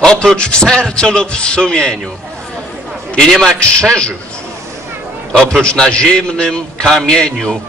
oprócz w sercu lub w sumieniu. I nie ma krzyżów oprócz na zimnym kamieniu.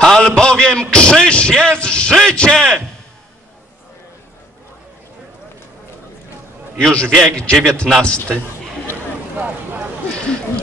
Albowiem krzyż jest życie! Już wiek XIX.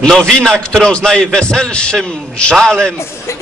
Nowina, którą z najweselszym żalem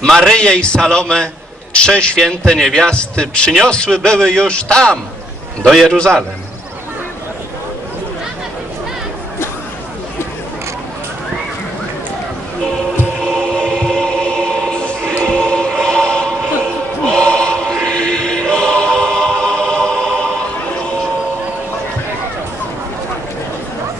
Maryję i Salomę, trzy święte niewiasty, przyniosły były już tam, do Jeruzalem.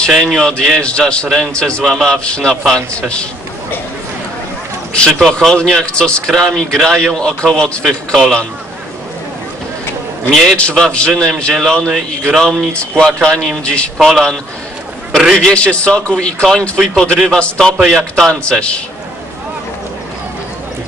Cieniu, odjeżdżasz ręce złamawszy na pancerz? Przy pochodniach, co skrami grają około twych kolan. Miecz wawrzynem zielony i gromnic płakaniem dziś polan. Rywie się soku i koń twój podrywa stopę jak tancerz.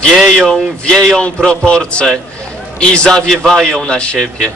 Wieją, wieją proporce i zawiewają na siebie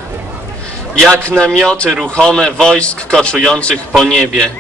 jak namioty ruchome wojsk koczujących po niebie.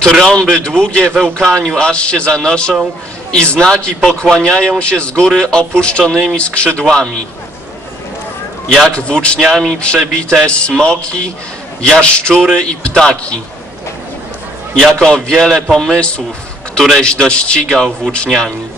Trąby długie we łkaniu aż się zanoszą i znaki pokłaniają się z góry opuszczonymi skrzydłami. Jak włóczniami przebite smoki, jaszczury i ptaki. Jako wiele pomysłów, któreś dościgał włóczniami.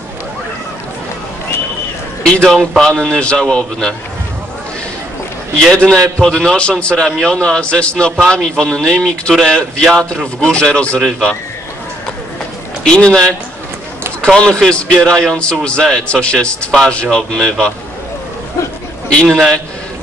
Idą panny żałobne Jedne podnosząc ramiona ze snopami wonnymi, które wiatr w górze rozrywa. Inne w konchy zbierając łzę, co się z twarzy obmywa. Inne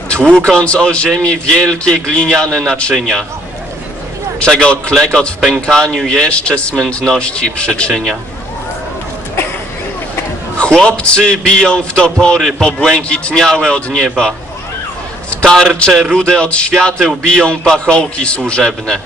tłukąc o ziemię wielkie gliniane naczynia, czego klekot w pękaniu jeszcze smętności przyczynia. Chłopcy biją w topory pobłękitniałe od nieba. W tarcze rude od świateł biją pachołki służebne.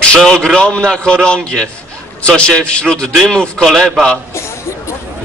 Przeogromna chorągiew, co się wśród dymów koleba,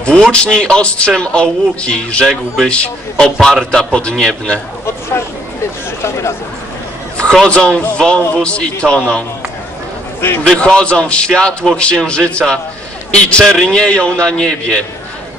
włóczni ostrzem o łuki, rzekłbyś, oparta podniebne. Wchodzą w wąwóz i toną, wychodzą w światło księżyca i czernieją na niebie,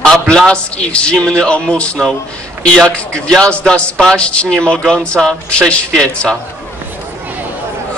a blask ich zimny omusnął i jak gwiazda spaść nie mogąca prześwieca.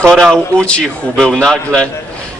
Chorał ucichł był nagle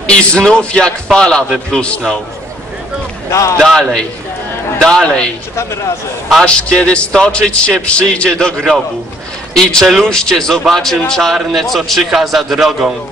i znów jak fala wyplusnął. Dalej, dalej, aż kiedy stoczyć się przyjdzie do grobu i czeluście zobaczym czarne, co czyha za drogą,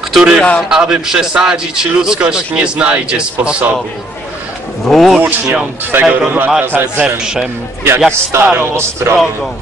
których, aby przesadzić, ludzkość nie znajdzie sposobu. Włócznią Twego rumaka zeprzem, jak starą ostrogą.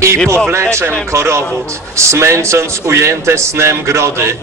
I powleczem korowód, smęcąc ujęte snem grody,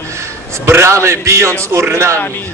w bramy bijąc urnami,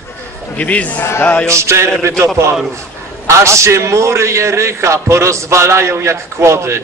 szczerby toporów, aż się mury Jericha porozwalają jak kłody,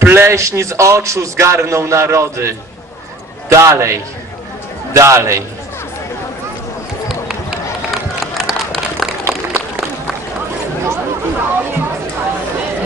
pleśń z oczu zgarną narody. Dalej, dalej.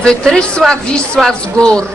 Wytrysła Wisła z gór.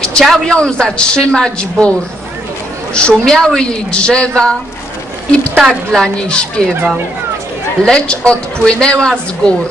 Chciał ją zatrzymać bór. Szumiały jej drzewa i ptak dla niej śpiewał. Lecz odpłynęła z gór.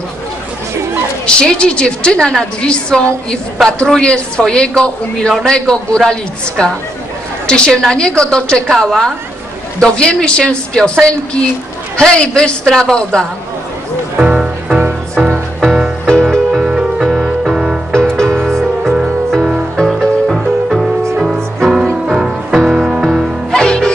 Siedzi dziewczyna nad Wisłą i wpatruje swojego umilonego góralicka. Czy się na niego doczekała? Dowiemy się z piosenki Hej, bystra woda!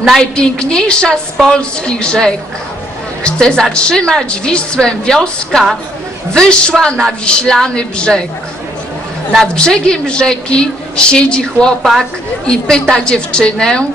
Najpiękniejsza z polskich rzek. Chce zatrzymać Wisłę wioska, wyszła na wiślany brzeg. Nad brzegiem rzeki siedzi chłopak i pyta dziewczynę,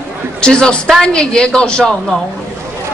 czy zostanie jego żoną.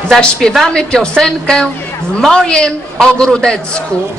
Zaśpiewamy piosenkę w mojem ogródecku.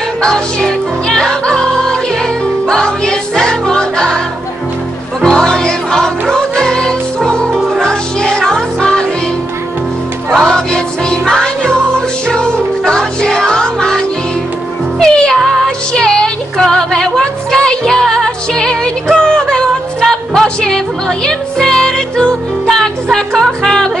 się w moim sercu tak zakochały.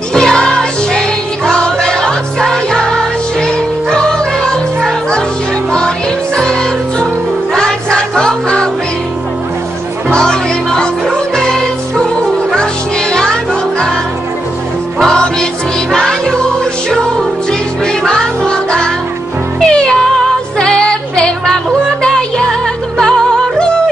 Jasieńkowe obstają.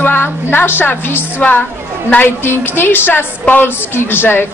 Wisła, nasza Wisła, najpiękniejsza z polskich rzek.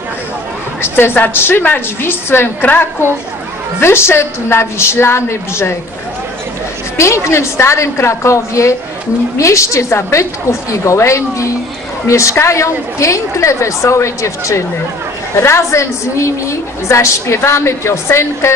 Chce zatrzymać Wisłę Kraków, wyszedł na wiślany brzeg. W pięknym starym Krakowie, mieście zabytków i gołębi, mieszkają piękne, wesołe dziewczyny. Razem z nimi zaśpiewamy piosenkę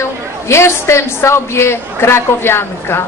Jestem sobie krakowianka.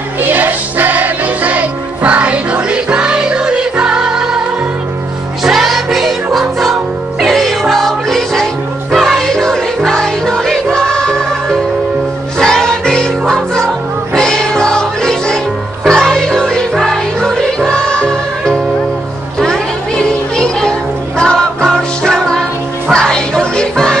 If I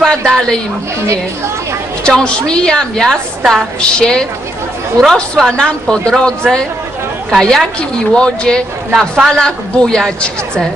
Przeszła dalej mnie. Wciąż mija miasta, wsie, urosła nam po drodze, kajaki i łodzie na falach bujać chce.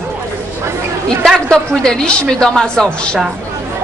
I tak dopłynęliśmy do Mazowsza.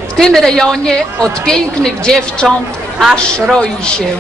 W tym rejonie od pięknych dziewcząt aż roi się.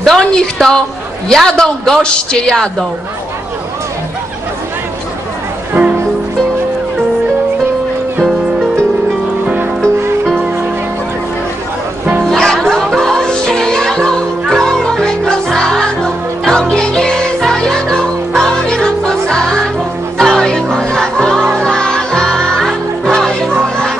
Do nich to jadą goście jadą.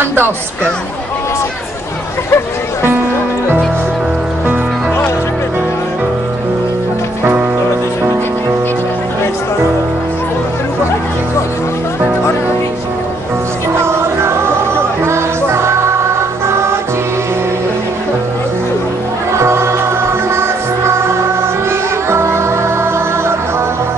Landowskę.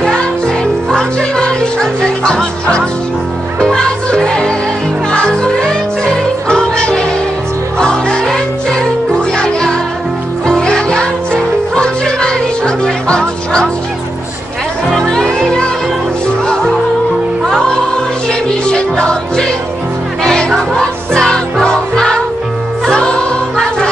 Oczy, oczy, oczy, oczy, oczy, oczy, oczy, oczy, oczy, oczy,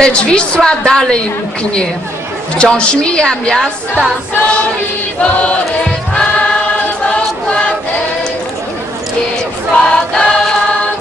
lecz Wisła dalej mknie. Wciąż mija miasta. Nie spada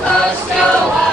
kościoła,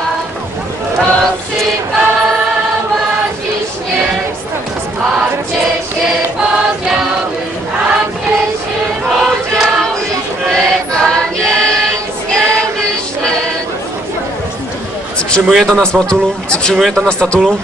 Przyjmuje do nas matulu? Czy przyjmuje do nas tatulu?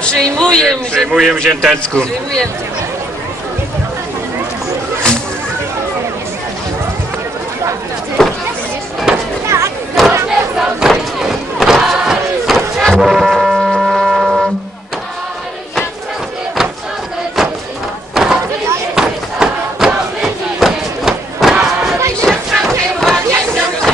Przyjmuję. Przyjmuję w Ziętecku. Przyjmuję.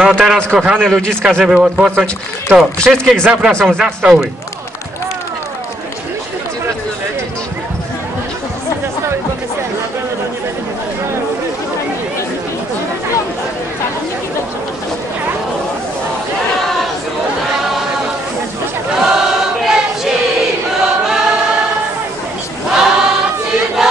No a teraz kochane ludziska, żeby odpocząć, to wszystkich zapraszam za stoły.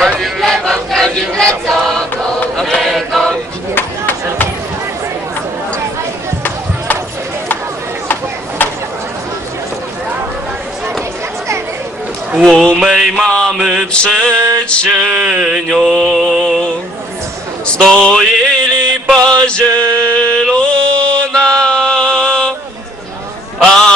Chodzi w lewo, w lewo. U mej mamy przed sienią stoi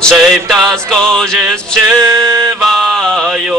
trzej ptaskozie śpiewają.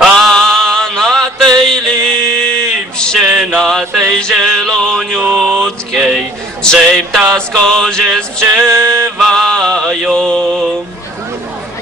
A na tej lipsie, na tej zieloniutkiej, trzej ptaskozie śpiewają.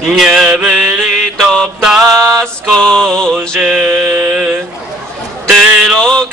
Nie byli to ptaskozie, tylo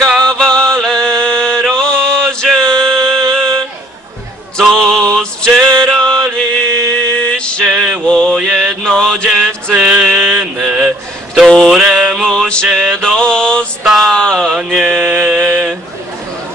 jedno dziewczynę, któremu się dostanie.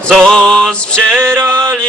Co sprzierali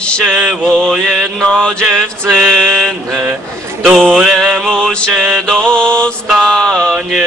się o jedno dziewczynę, któremu się dostanie.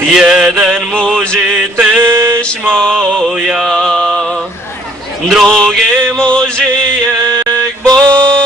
Jeden musi tyś moja, drugi musi jak Bóg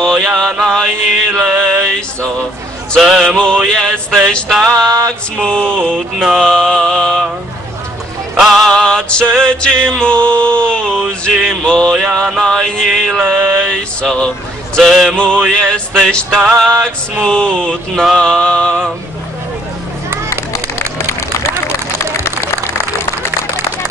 moja najmilejsza. Czemu jesteś tak smutna? A trzeci muzi moja najmilejsza, czemu jesteś tak smutna?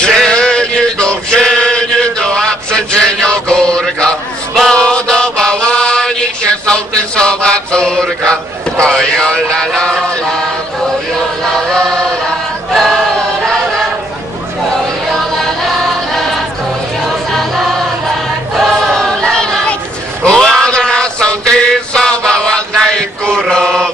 Wsienie do wsienie do, a przedzienio górka. Spodobała mi się sołtysowa córka. To jo la la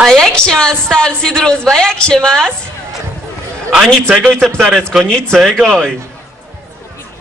A jak się ma starszy druzba, jak się masz? A nicegoj te ptarecko, nicegoj!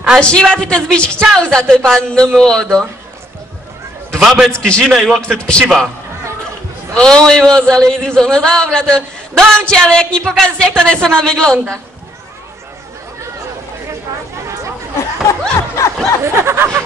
A siła ty też byś chciał za to panno młodo. Dwa becki zina i łoktet psiwa. O mój Boże, ale dużo. No dobra, to dam ci, ale jak mi pokażesz jak to desona wygląda.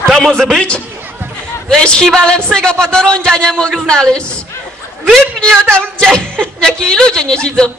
To może być? Żeś chyba lepszego podorądzia nie mógł znaleźć. Wypnij ją tam, gdzie jakiej ludzie nie siedzą.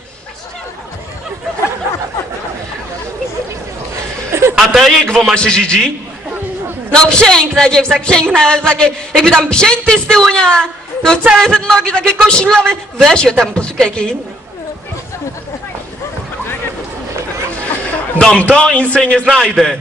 A ta jegwo ma się zidzi? No piękna dziewczak, piękna, takie, jakby tam psięty z tyłu miała, to wcale te nogi takie koślawe. Weź ją tam, posłuchaj jakie inne. Dom to insej nie znajdę.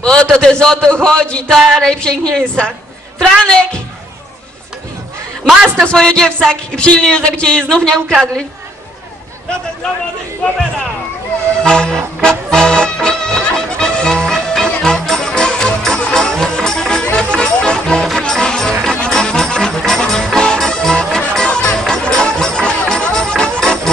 Bo to też o to chodzi, ta najpiękniejsza. Franek! Masz to swoją dziewczak i przyjmij, żeby cię znów nie ukradli.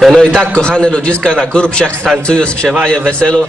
No i tak, kochane ludziska na kurpsiach tańcują, śpiewają, weselu.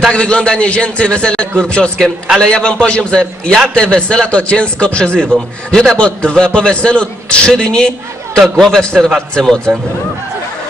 Tak wygląda niezięcy wesele kurpsiowskie, ale ja wam powiem, że ja te wesela to ciężko przezywam. Że tak po, po weselu trzy dni to głowę w serwatce mocę.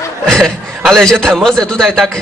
Ale że tam może tutaj tak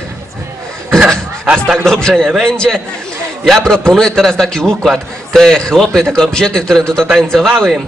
aż tak dobrze nie będzie. Ja proponuję teraz taki układ. Te chłopy, te kobiety, które tutaj tańcowały,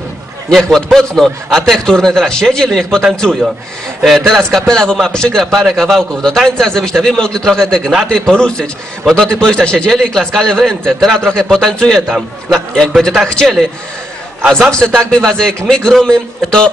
niech odpoczną, a te, które teraz siedzieli, niech potańcują. E, teraz kapela wam przygra parę kawałków do tańca, żebyście wy mogli trochę te gnaty poruszyć, bo do tej pory siedzieli i klaskali w ręce. Teraz trochę potańcuje tam, no, jak będzie tak chcieli. A zawsze tak bywa, że jak my gromy, to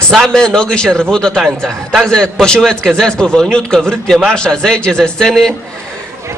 same nogi się rwą do tańca. Także posiłeckie zespół wolniutko w rytmie marsza zejdzie ze sceny,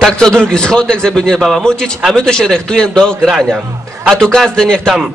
tak co drugi schodek, żeby nie bałamucić, a my tu się rechtujemy do grania. A tu każdy niech tam,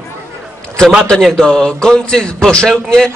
co ma to niech do końca poszerpnie,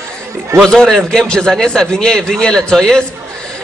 łozorem w gębie zaniesa, wynie, wyniele co jest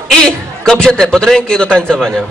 i kobietę pod rękę do tańcowania.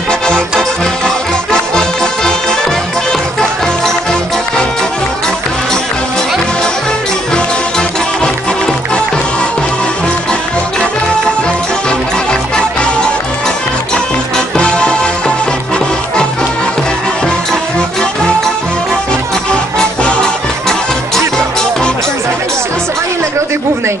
Losowanie nagrody głównej.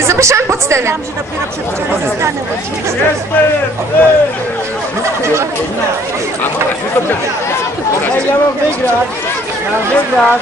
Zapraszamy pod scenę. Ja mam wygrać! Ja mam wygrać!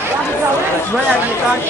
Jak nie tak?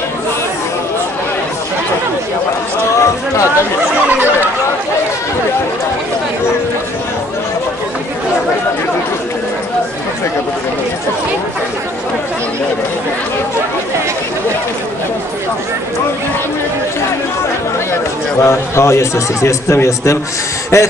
O, jest, jest, jest, jestem, jestem. E, e,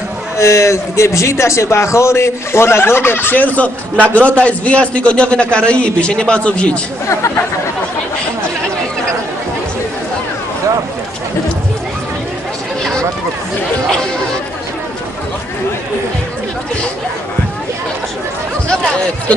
nie brzita się bachory, o nagrodę przyjęto. Nagroda jest wyjazd tygodniowy na Karaiby, się nie ma co wziąć.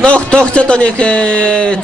No, kto chce, to niech, e,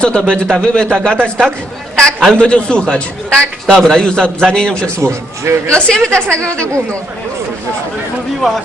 co to będzie, ta wyby, ta gadać, tak? Tak. A my będziemy słuchać. Tak. Dobra, już za, zamieniam się w słuch. Losujemy teraz nagrodę główną. Mówiłaś!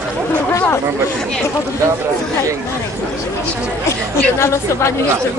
Na losowanie jeszcze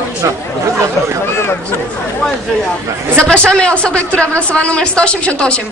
Zapraszamy osobę, która wylosowała numer 188.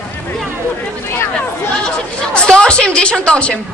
188.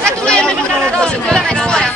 Gratulujemy twoja.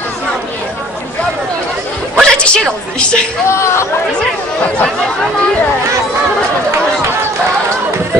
Możecie się rozejść.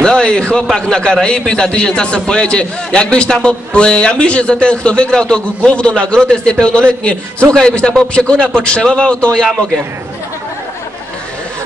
No i chłopak na Karaiby za tydzień czasu pojedzie. Jakbyś tam, e, ja myślę, że ten kto wygrał to główną nagrodę jest niepełnoletni. Słuchaj, byś tam opiekunna potrzebował, to ja mogę.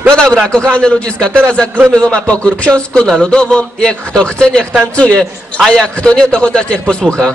No dobra, kochane ludziska, teraz zagromy wam pokór psiosku na ludową. Jak kto chce, niech tancuje, a jak kto nie, to chociaż niech posłucha.